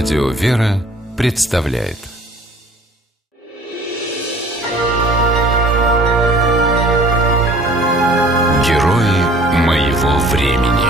Радио «Вера» представляет Герои моего времени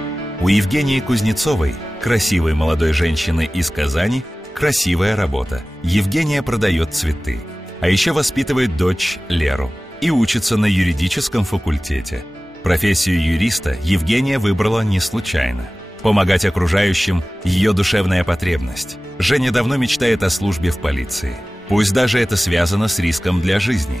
У Евгении Кузнецовой, красивой молодой женщины из Казани, красивая работа. Евгения продает цветы. А еще воспитывает дочь Леру и учится на юридическом факультете. Профессию юриста Евгения выбрала не случайно. Помогать окружающим – ее душевная потребность. Женя давно мечтает о службе в полиции. Пусть даже это связано с риском для жизни.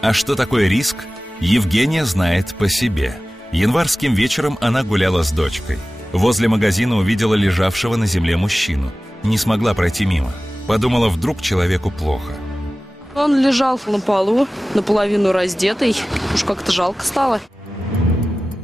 А что такое риск, Евгения знает по себе. Январским вечером она гуляла с дочкой. Возле магазина увидела лежавшего на земле мужчину. Не смогла пройти мимо. Подумала, вдруг человеку плохо. Он лежал на полу, наполовину раздетый. Уж как-то жалко стало.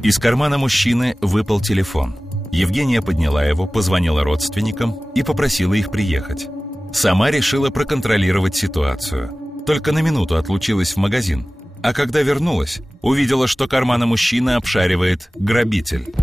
Из кармана мужчины выпал телефон. Евгения подняла его, позвонила родственникам и попросила их приехать. Сама решила проконтролировать ситуацию. Только на минуту отлучилась в магазин. А когда вернулась, увидела, что кармана мужчины обшаривает грабитель.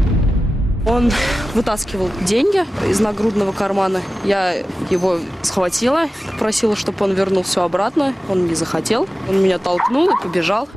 Он вытаскивал деньги из нагрудного кармана. Я его схватила, попросила, чтобы он вернул все обратно. Он не захотел. Он меня толкнул и побежал.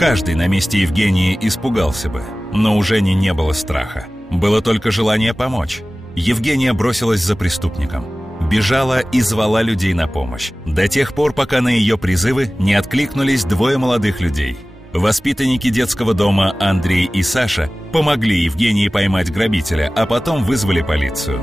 Каждый на месте Евгении испугался бы, но у Жени не было страха. Было только желание помочь. Евгения бросилась за преступником. Бежала и звала людей на помощь. До тех пор, пока на ее призывы не откликнулись двое молодых людей. Воспитанники детского дома Андрей и Саша помогли Евгении поймать грабителя, а потом вызвали полицию.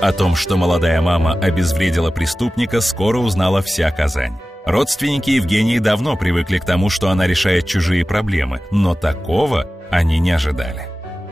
О том, что молодая мама обезвредила преступника, скоро узнала вся Казань. Родственники Евгении давно привыкли к тому, что она решает чужие проблемы, но такого они не ожидали.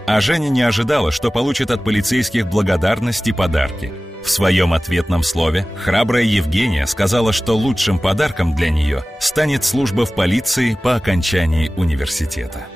А Женя не ожидала, что получит от полицейских благодарность и подарки. В своем ответном слове храбрая Евгения сказала, что лучшим подарком для нее станет служба в полиции по окончании университета.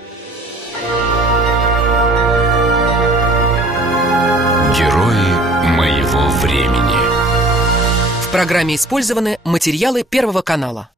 В программе использованы материалы Первого канала.